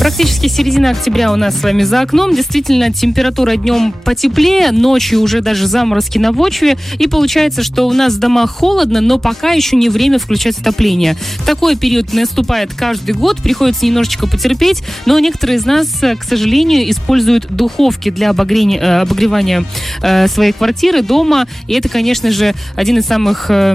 Практически середина октября у нас с вами за окном. Действительно, температура днем потеплее, ночью уже даже заморозки на почве. И получается, что у нас в домах холодно, но пока еще не время включать отопление. Такой период наступает каждый год, приходится немножечко потерпеть, но некоторые из нас, к сожалению, используют духовки для обогрения, э, обогревания э, своей квартиры, дома. И это, конечно же, один из самых э,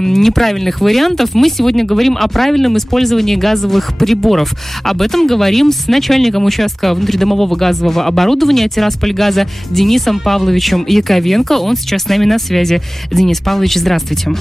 неправильных вариантов. Мы сегодня говорим о правильном использовании газовых приборов. Об этом говорим с начальником начальником участка внутридомового газового оборудования Тираспольгаза Денисом Павловичем Яковенко. Он сейчас с нами на связи. Денис Павлович, здравствуйте.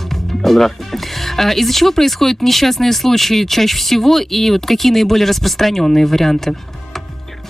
Здравствуйте. А, из-за чего происходят несчастные случаи чаще всего и вот какие наиболее распространенные варианты?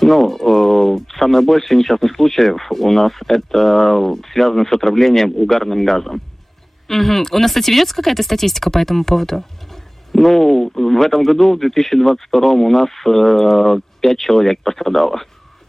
Ну, э, самое большее несчастных случаев у нас это связано с отравлением угарным газом. Угу. У нас, кстати, ведется какая-то статистика по этому поводу? Ну, в этом году, в 2022 у нас э, 5 человек пострадало.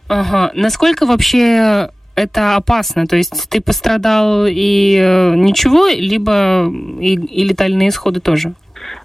Ага. Насколько вообще это опасно? То есть ты пострадал и э, ничего, либо и, и летальные исходы тоже?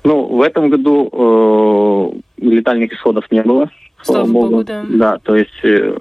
Ну, в этом году э, летальных исходов не было. Слава, слава богу. богу, да. Да, то есть э,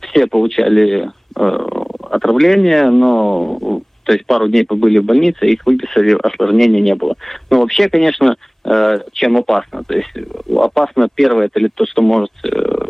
все получали э, отравление, но то есть пару дней побыли в больнице, их выписали, осложнений не было. Но вообще, конечно, чем опасно? То есть опасно первое, это то, что может э,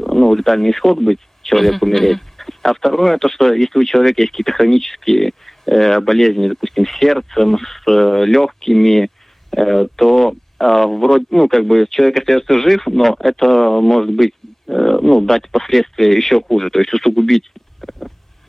ну, летальный исход быть, человек uh-huh, умереть. Uh-huh. А второе, то, что если у человека есть какие-то хронические э, болезни, допустим, с сердцем, с э, легкими, э, то э, вроде, ну, как бы человек остается жив, но это может быть, э, ну, дать последствия еще хуже, то есть усугубить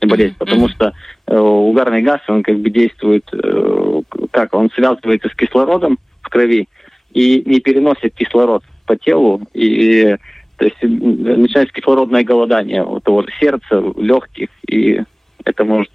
э, болезнь, потому что э, угарный газ, он как бы действует, э, как он связывается с кислородом в крови и не переносит кислород по телу, и то есть начинается кислородное голодание у того же сердца, легких, и это может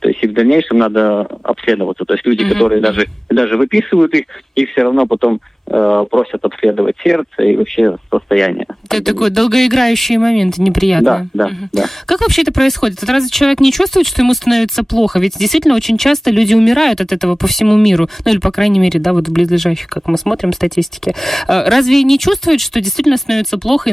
то есть и в дальнейшем надо обследоваться. То есть люди, mm-hmm. которые даже, даже выписывают их, их все равно потом просят обследовать сердце и вообще состояние. Это такой долгоиграющий момент, неприятно. Да, да, mm-hmm. да. Как вообще это происходит? Это разве человек не чувствует, что ему становится плохо? Ведь действительно очень часто люди умирают от этого по всему миру. Ну или, по крайней мере, да, вот в близлежащих, как мы смотрим статистики. Э, разве не чувствует, что действительно становится плохо и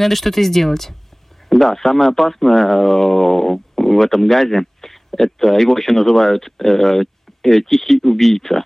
надо что-то сделать? Да, самое опасное э, в этом газе – это его еще называют э, э, тихий убийца.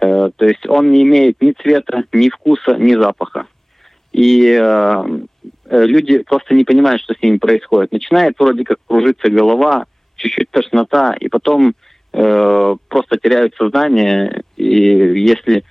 Э, то есть он не имеет ни цвета, ни вкуса, ни запаха. И э, э, люди просто не понимают, что с ними происходит. Начинает вроде как кружиться голова, чуть-чуть тошнота, и потом э, просто теряют сознание. И если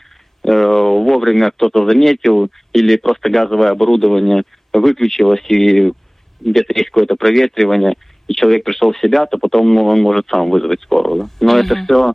э, вовремя кто-то заметил или просто газовое оборудование выключилось и где-то есть какое-то проветривание, и человек пришел в себя, то потом он может сам вызвать скорую. Но uh-huh. это все,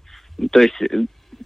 то есть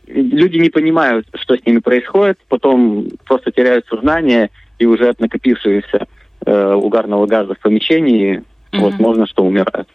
люди не понимают, что с ними происходит, потом просто теряют сознание, и уже от накопившегося э, угарного газа в помещении, uh-huh. вот, можно что умирают.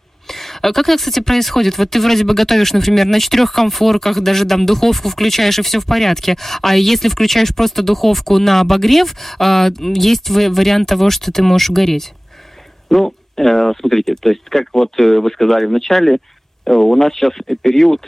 А как это, кстати, происходит? Вот ты вроде бы готовишь, например, на четырех комфорках, даже там духовку включаешь, и все в порядке. А если включаешь просто духовку на обогрев, э, есть вариант того, что ты можешь угореть? Ну, Э, смотрите, то есть, как вот э, вы сказали в начале, э, у нас сейчас период,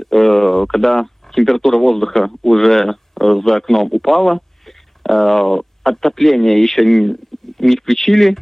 когда температура воздуха уже за окном упала, отопление еще не включили,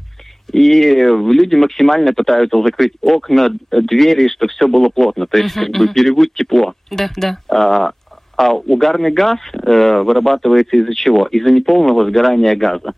и люди максимально пытаются закрыть окна, двери, чтобы все было плотно, то есть uh-huh, как бы берегут тепло. Да, да. А, а угарный газ э, вырабатывается из-за чего? Из-за неполного сгорания газа.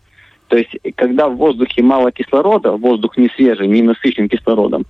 То есть, когда в воздухе мало кислорода, воздух не свежий, не насыщен кислородом,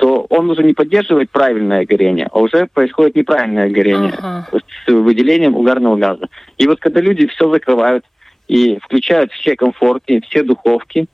то он уже не поддерживает правильное горение, а уже происходит неправильное горение ага. с выделением угарного газа. И вот когда люди все закрывают и включают все комфорты, все духовки,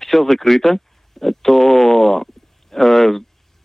все закрыто, то э,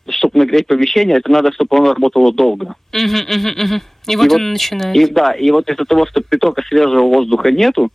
чтобы нагреть помещение, это надо, чтобы оно работало долго. Угу, угу, угу. И вот и оно вот, начинает. И да, и вот из-за того, что притока свежего воздуха нету,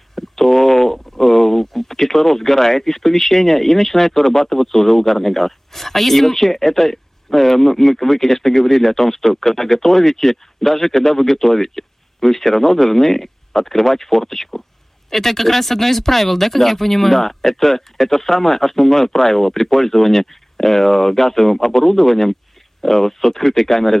то э, кислород сгорает из помещения и начинает вырабатываться уже угарный газ. А если... И вообще это э, мы, вы, конечно, говорили о том, что когда готовите, даже когда вы готовите, вы все равно должны открывать форточку. Это как это, раз одно из правил, да, как да, я понимаю? Да, это, это самое основное правило при пользовании э, газовым оборудованием э, с открытой камерой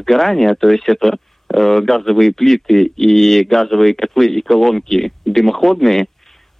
сгорания, то есть это э, газовые плиты и газовые котлы и колонки дымоходные,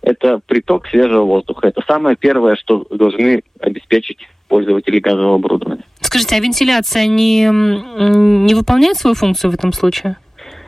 это приток свежего воздуха. Это самое первое, что должны обеспечить пользователи газового оборудования. Скажите, а вентиляция не, не выполняет свою функцию в этом случае?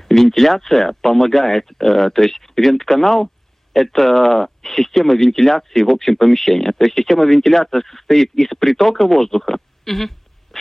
Вентиляция помогает, э, то есть вентканал – это система вентиляции в общем помещении. То есть система вентиляции состоит из притока воздуха, угу.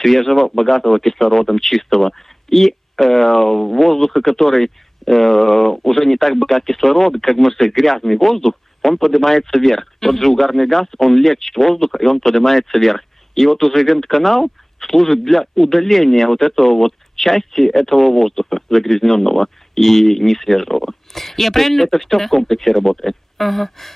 свежего, богатого кислородом, чистого, и воздуха, который э, уже не так богат кислородом, как, можно сказать, грязный воздух, он поднимается вверх. Mm-hmm. Тот же угарный газ, он легче воздуха, и он поднимается вверх. И вот уже вентканал служит для удаления вот этого вот части этого воздуха загрязненного и несвежего. Я правильно... Это все да? в комплексе работает. Ага.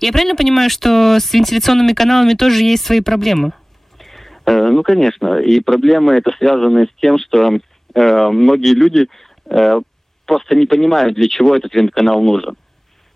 Я правильно понимаю, что с вентиляционными каналами тоже есть свои проблемы? Э, ну, конечно. И проблемы это связаны с тем, что э, многие люди э, просто не понимают, для чего этот вентканал нужен.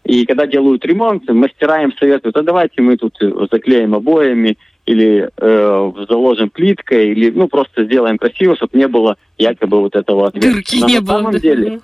И когда делают ремонт, мастера им советуют, а давайте мы тут заклеим обоями или э, заложим плиткой, или ну просто сделаем красиво, чтобы не было якобы вот этого Дырки но не на было. Самом деле,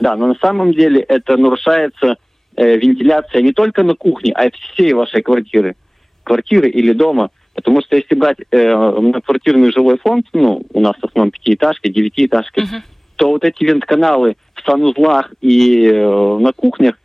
да, но на самом деле это нарушается э, вентиляция не только на кухне, а и всей вашей квартиры. Квартиры или дома. Потому что если брать э, квартирный жилой фонд, ну, у нас в основном пятиэтажки, девятиэтажки, uh-huh. то вот эти вентканалы в санузлах и э, на кухнях,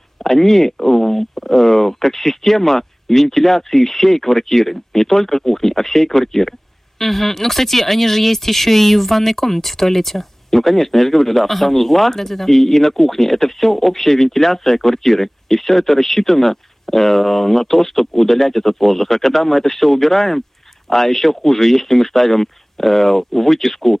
они э, э, как система вентиляции всей квартиры, не только кухни, а всей квартиры. Угу. Ну, кстати, они же есть еще и в ванной комнате, в туалете. Ну, конечно, я же говорю, да, ага. в санузлах Да-да-да. и, и на кухне. Это все общая вентиляция квартиры. И все это рассчитано э, на то, чтобы удалять этот воздух. А когда мы это все убираем, а еще хуже, если мы ставим э, вытяжку,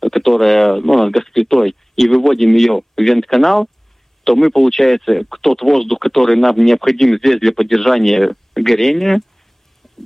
которая ну, газ-плитой, и выводим ее в вентканал, то мы, получается, тот воздух, который нам необходим здесь для поддержания горения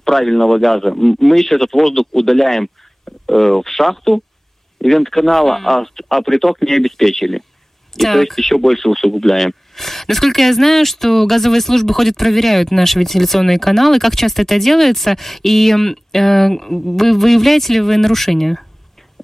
правильного газа, мы еще этот воздух удаляем э, в шахту вентканала, mm. а, а приток не обеспечили. И так. то есть еще больше усугубляем. Насколько я знаю, что газовые службы ходят, проверяют наши вентиляционные каналы. Как часто это делается? И э, вы, выявляете ли вы нарушения?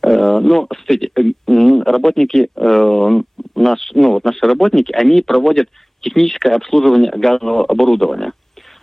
Э, ну, смотрите, э, работники, э, наш, ну, вот наши работники, они проводят техническое обслуживание газового оборудования.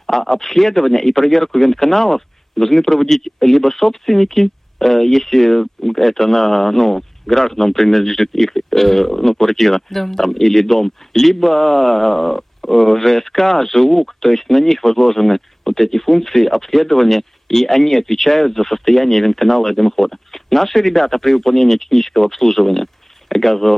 А обследование и проверку вентканалов должны проводить либо собственники, если это на, ну, гражданам принадлежит их ну, квартира дом, там, или дом, либо ЖСК, ЖУК, то есть на них возложены вот эти функции обследования, и они отвечают за состояние вентканала и дымохода. Наши ребята при выполнении технического обслуживания газового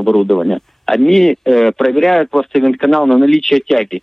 оборудования, они э, проверяют просто вентканал на наличие тяги.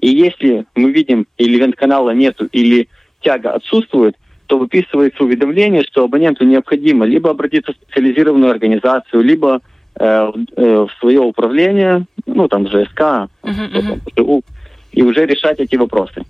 И если мы видим, или вентканала нету, или тяга отсутствует, то выписывается уведомление, что абоненту необходимо либо обратиться в специализированную организацию, либо э, э, в свое управление, ну там ЖСК, uh-huh, uh-huh. и уже решать эти вопросы.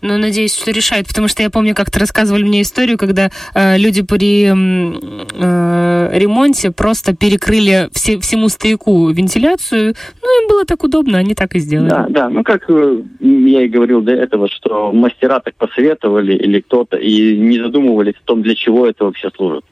Ну, надеюсь, что решает, потому что я помню, как-то рассказывали мне историю, когда э, люди при э, ремонте просто перекрыли все, всему стояку вентиляцию. Ну, им было так удобно, они так и сделали. Да, да. Ну, как э, я и говорил до этого, что мастера так посоветовали или кто-то, и не задумывались о том, для чего это вообще служит.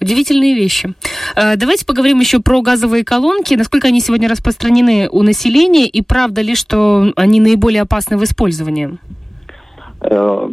Удивительные вещи. Э, давайте поговорим еще про газовые колонки. Насколько они сегодня распространены у населения и правда ли, что они наиболее опасны в использовании? Э,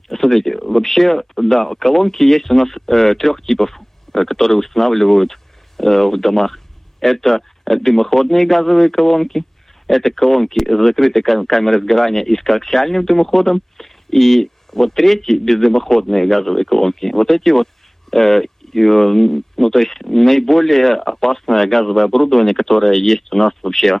смотрите, вообще, да, колонки есть у нас э, трех типов, э, которые устанавливают э, в домах. Это дымоходные газовые колонки, это колонки с закрытой кам- камерой сгорания и с коаксиальным дымоходом, и вот третьи бездымоходные газовые колонки, вот эти вот, э, э, ну то есть наиболее опасное газовое оборудование, которое есть у нас вообще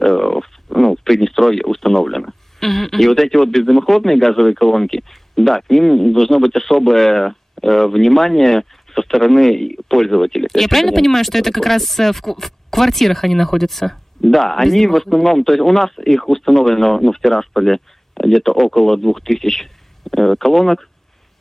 э, в, ну, в Приднестровье установлено. И вот эти вот бездымоходные газовые колонки, да, к ним должно быть особое э, внимание со стороны пользователей. Я правильно понимаю, что это как раз э, в, в квартирах они находятся? Да, они в основном, то есть у нас их установлено ну, в Тирасполе где-то около двух тысяч э, колонок,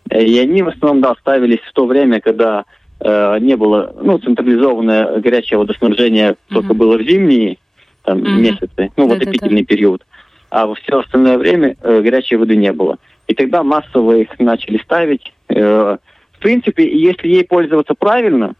и они в основном, да, ставились в то время, когда э, не было, ну, централизованное горячее водоснабжение, uh-huh. только было в зимние там, uh-huh. месяцы, ну, в отопительный период а во все остальное время э, горячей воды не было. И тогда массово их начали ставить э, в принципе, если ей пользоваться правильно,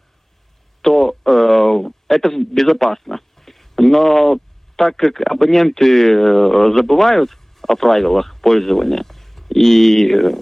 то э, это безопасно. Но так как абоненты э, забывают о правилах пользования и э,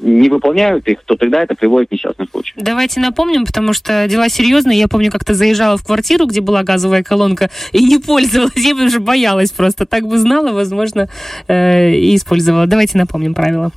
не выполняют их, то тогда это приводит к несчастным случаям. Давайте напомним, потому что дела серьезные. Я помню, как-то заезжала в квартиру, где была газовая колонка, и не пользовалась. Я бы уже боялась просто. Так бы знала, возможно, э, и использовала. Давайте напомним правила.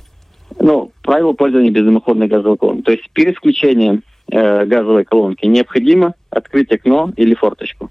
Ну, правила пользования бездымоходной газовой колонкой. То есть перед включением э, газовой колонки необходимо открыть окно или форточку,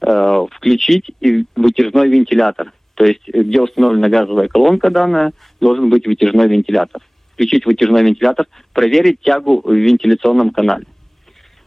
э, включить и вытяжной вентилятор. То есть где установлена газовая колонка данная, должен быть вытяжной вентилятор включить вытяжной вентилятор, проверить тягу в вентиляционном канале.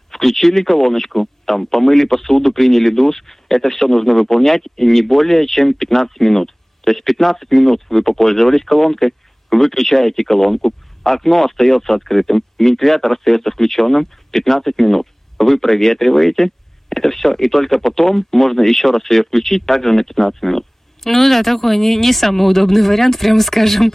Включили колоночку, там, помыли посуду, приняли душ. Это все нужно выполнять не более чем 15 минут. То есть 15 минут вы попользовались колонкой, выключаете колонку, окно остается открытым, вентилятор остается включенным 15 минут. Вы проветриваете это все, и только потом можно еще раз ее включить также на 15 минут. Ну да, такой не, не самый удобный вариант, прямо скажем.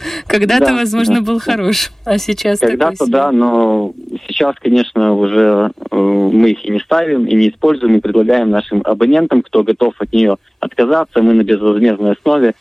Когда-то, да, возможно, был хорош, а сейчас Когда-то да, но сейчас, конечно, уже э, мы их и не ставим, и не используем, и предлагаем нашим абонентам, кто готов от нее отказаться, мы на безвозмездной основе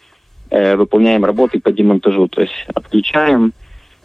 э, выполняем работы по демонтажу, то есть отключаем,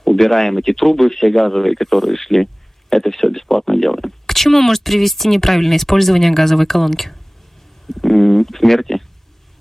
убираем эти трубы все газовые, которые шли. Это все бесплатно делаем. К чему может привести неправильное использование газовой колонки? К смерти.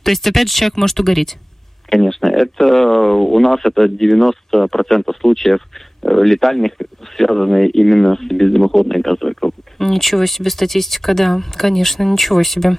То есть, опять же, человек может угореть? Конечно. Это у нас это 90% случаев э, летальных, связанные именно с бездымоходной газовой колонкой. Ничего себе статистика, да, конечно, ничего себе.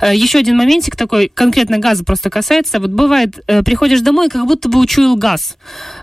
Э, Еще один моментик такой, конкретно газа просто касается. Вот бывает, э, приходишь домой, как будто бы учуял газ,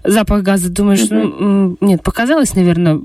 запах газа. Думаешь, ну, нет, показалось, наверное.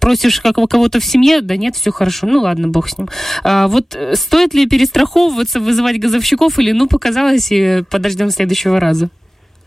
Просишь как кого-то в семье, да нет, все хорошо, ну ладно, бог с ним. А вот стоит ли перестраховываться, вызывать газовщиков, или ну показалось, и подождем следующего раза?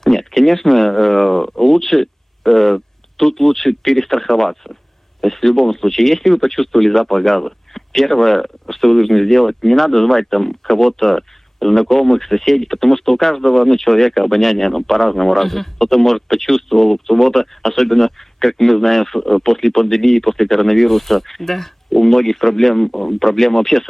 Нет, конечно, лучше, тут лучше перестраховаться то есть в любом случае, если вы почувствовали запах газа, первое, что вы должны сделать, не надо звать там кого-то знакомых, соседей, потому что у каждого ну, человека обоняние ну, по-разному uh-huh. развито. Кто-то, может, почувствовал, кто-то, особенно, как мы знаем, после пандемии, после коронавируса, да. у многих проблем, проблем вообще с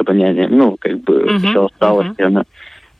обонянием, ну, как бы, uh-huh. все осталось. Uh-huh. Она.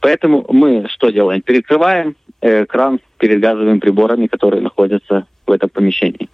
Поэтому мы что делаем? Перекрываем э, кран перед газовыми приборами, которые находятся в этом помещении.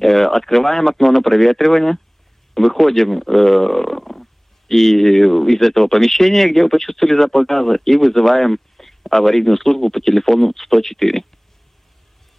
Э, открываем окно на проветривание, выходим э, и из этого помещения, где вы почувствовали запах газа, и вызываем аварийную службу по телефону 104.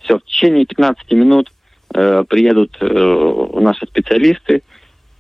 Все, в течение 15 минут э, приедут э, наши специалисты,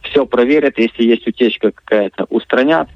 все проверят, если есть утечка какая-то, устранят.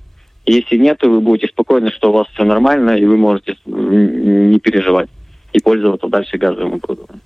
Если нет, вы будете спокойны, что у вас все нормально, и вы можете не переживать и пользоваться дальше газовым оборудованием.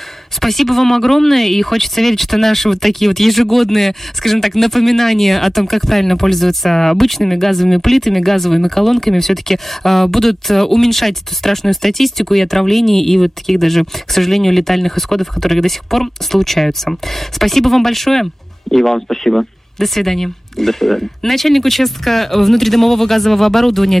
Спасибо вам огромное, и хочется верить, что наши вот такие вот ежегодные, скажем так, напоминания о том, как правильно пользоваться обычными газовыми плитами, газовыми колонками, все-таки э, будут уменьшать эту страшную статистику и отравлений, и вот таких даже, к сожалению, летальных исходов, которые до сих пор случаются. Спасибо вам большое. И вам спасибо. До свидания. До свидания. Начальник участка внутридомового газового оборудования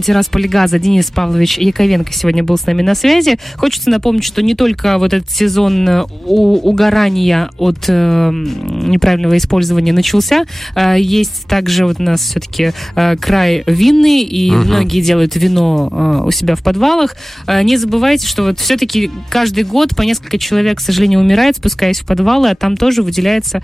Тирасполигаза Денис Павлович Яковенко сегодня был с нами на связи. Хочется напомнить, что не только вот этот сезон э, у, угорания от э, неправильного использования начался, э, есть также вот у нас все-таки э, край винный, и угу. многие делают вино э, у себя в подвалах. Э, не забывайте, что вот все-таки каждый год по несколько человек, к сожалению, умирает, спускаясь в подвалы, а там тоже выделяется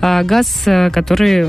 э, газ, э, который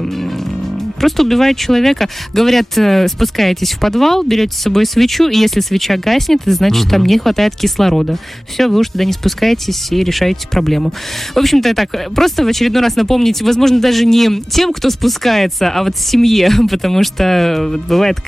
просто убивает человека. Говорят, э, спускаетесь в подвал, берете с собой свечу, и если свеча гаснет, значит, угу. там не хватает кислорода. Все, вы уж туда не спускаетесь и решаете проблему. В общем-то, так, просто в очередной раз напомнить, возможно, даже не тем, кто спускается, а вот семье, потому что бывают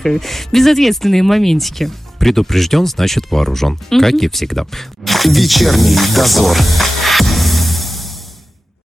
безответственные моментики. Предупрежден, значит вооружен, угу. как и всегда. Вечерний дозор.